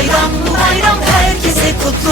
bayram bu bayram herkese kutlu